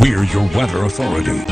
We're your weather authority.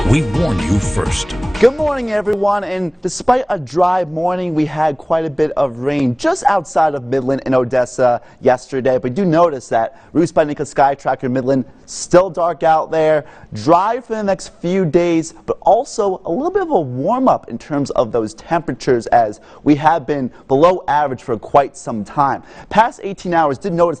We warn you first. Good morning, everyone. And despite a dry morning, we had quite a bit of rain just outside of Midland and Odessa yesterday. But do notice that Routes by NECA Sky Tracker Midland still dark out there, dry for the next few days, but also a little bit of a warm up in terms of those temperatures as we have been below average for quite some time. Past 18 hours did notice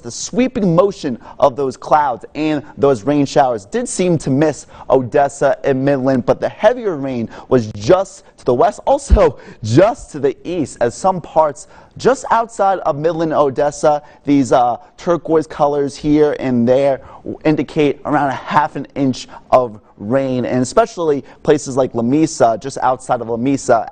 the sweeping motion of those clouds and those rain showers did seem to miss Odessa and Midland, but the heavier rain was just to the west, also just to the east, as some parts just outside of Midland, Odessa, these uh, turquoise colors here and there indicate around a half an inch of rain, and especially places like Lamesa, just outside of Lamesa,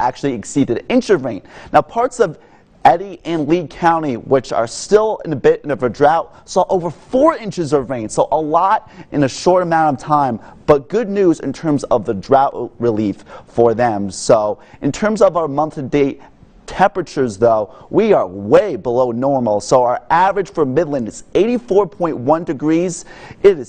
actually exceeded an inch of rain. Now, parts of Eddy and Lea County, which are still in a bit of a drought, saw over four inches of rain. So a lot in a short amount of time, but good news in terms of the drought relief for them. So in terms of our month to date Temperatures, though, we are way below normal. So our average for Midland is 84.1 degrees. It is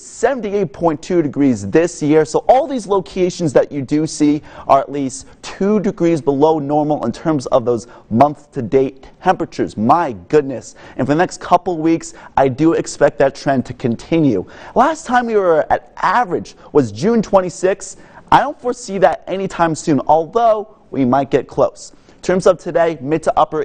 78.2 degrees this year. So all these locations that you do see are at least two degrees below normal in terms of those month-to-date temperatures. My goodness. And for the next couple weeks, I do expect that trend to continue. Last time we were at average was June 26. I don't foresee that anytime soon, although we might get close. Terms of today, mid to upper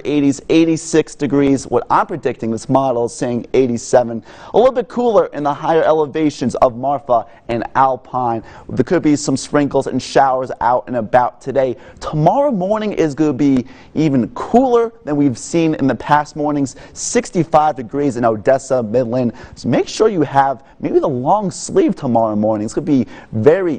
80s, 86 degrees. What I'm predicting, this model is saying 87. A little bit cooler in the higher elevations of Marfa and Alpine. There could be some sprinkles and showers out and about today. Tomorrow morning is going to be even cooler than we've seen in the past mornings. 65 degrees in Odessa, Midland. So make sure you have maybe the long sleeve tomorrow morning. It's going to be very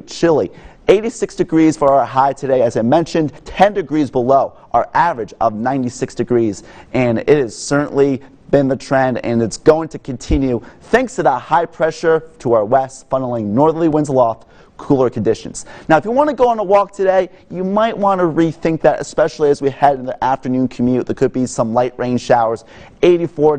chilly. 86 degrees for our high today, as I mentioned, 10 degrees below our average of 96 degrees. And it has certainly been the trend, and it's going to continue thanks to that high pressure to our west, funneling northerly winds aloft cooler conditions. Now, if you want to go on a walk today, you might want to rethink that, especially as we head in the afternoon commute. There could be some light rain showers, 84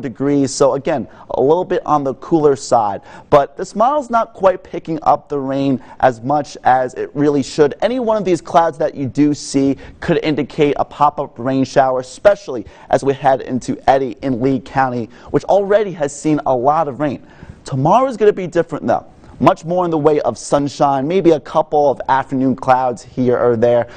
degrees. So again, a little bit on the cooler side. But this model's not quite picking up the rain as much as it really should. Any one of these clouds that you do see could indicate a pop-up rain shower, especially as we head into Eddy in Lea County, which already has seen a lot of rain. Tomorrow is going to be different though much more in the way of sunshine, maybe a couple of afternoon clouds here or there.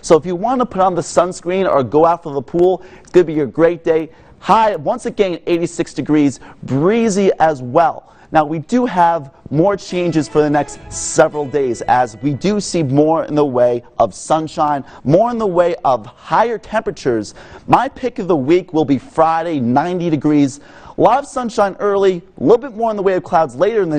So if you want to put on the sunscreen or go out for the pool, it's going to be a great day. High, once again, 86 degrees, breezy as well. Now, we do have more changes for the next several days as we do see more in the way of sunshine, more in the way of higher temperatures. My pick of the week will be Friday, 90 degrees. A lot of sunshine early, a little bit more in the way of clouds later in the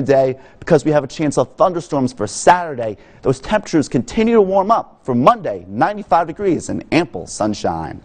day because we have a chance of thunderstorms for Saturday. Those temperatures continue to warm up for Monday, 95 degrees and ample sunshine.